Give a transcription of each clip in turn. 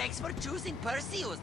Thanks for choosing Perseus.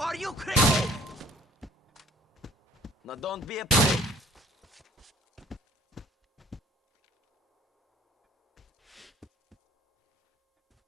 Are you crazy? Now don't be a prick.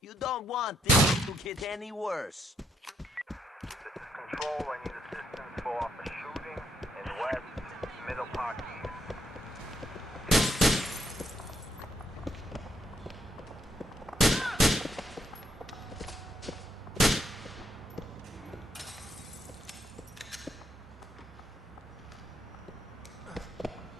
You don't want this to get any worse. This is Control. I need assistance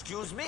Excuse me?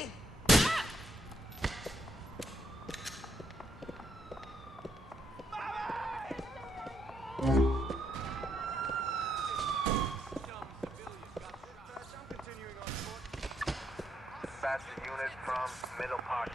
Dispatch a unit from Middle Park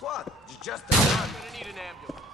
What? You just a gun. gonna need an ambulance.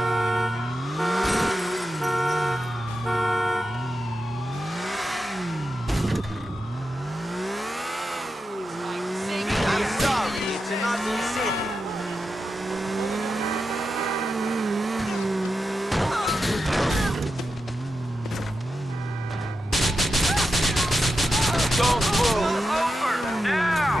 Don't. Over now!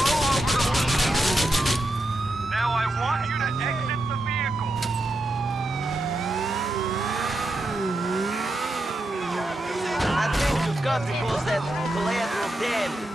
Over. Now I want you to exit the vehicle. I think you got to cause that collateral damage.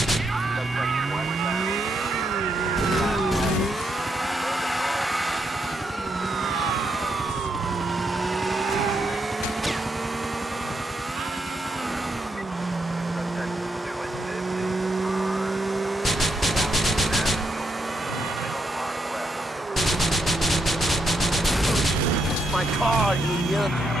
My car, you Suspect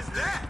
is that?